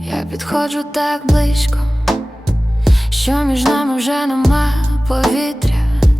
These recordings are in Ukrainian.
Я підходжу так близько, що між нами вже нема повітря,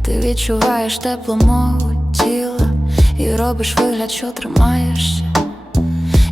ти відчуваєш тепло мого тіла і робиш вигляд, що тримаєшся.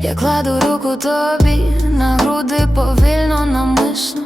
Я кладу руку тобі на груди повільно, намисно.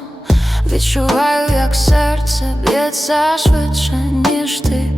Відчуваю, як серце б'ється швидше, ніж ти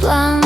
план.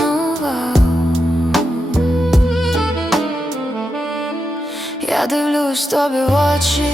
Я дивлюсь тобі в очі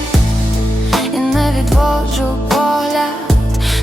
і не відводжу погляд.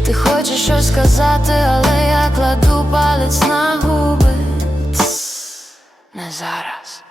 Ти хочеш щось сказати, але я кладу палець на губи. Не зараз.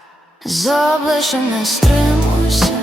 З обличчя не стримуйся.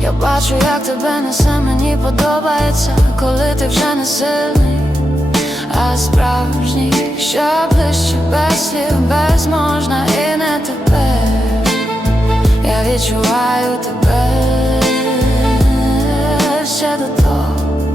Я бачу, як тебе несе, мені подобається, коли ти вже не сильний, а справжній, що ближче без слів, відчуваю тебе ще до того,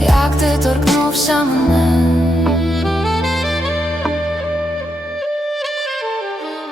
як ти торкнувся мене.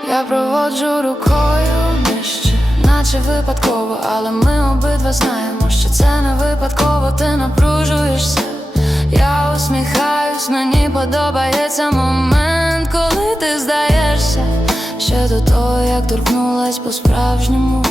Я проводжу рукою нижче, наче випадково, але ми обидва знаємо, що це не випадково, ти напружуєшся. Я усміхаюсь, мені подобається момент, коли ти здаєшся. Ще до того, як торкнулась по-справжньому,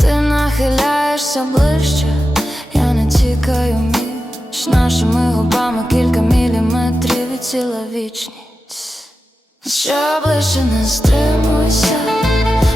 ти нахиляєшся ближче, я не тікаю між нашими губами. Кілька міліметрів і ціла вічність. Що ближче не стримуйся,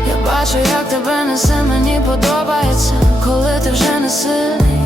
я бачу, як тебе несе, мені подобається, коли ти вже не сильний,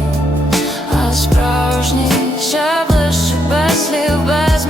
а справжній, що ближче без слів, без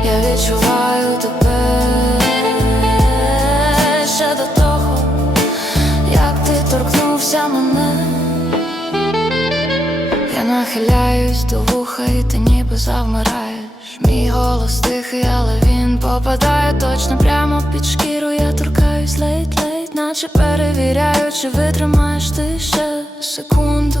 нахиляюсь до вуха, і ти ніби завмираєш. Мій голос тихий, але він попадає точно прямо під шкіру. Я торкаюсь ледь-ледь, наче перевіряю, чи витримаєш ти ще секунду.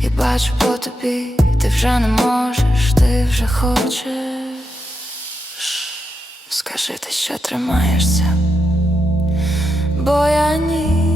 І бачу по тобі, ти вже не можеш, ти вже хочеш. Скажи ти, що тримаєшся, бо я ні,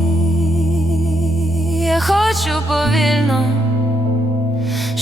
я хочу повільно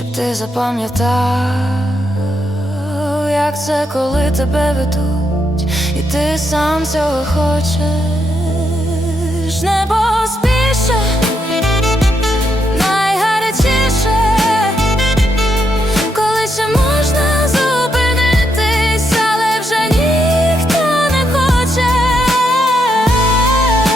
щоб ти запам'ятав, як це, коли тебе ведуть, і ти сам цього хочеш, не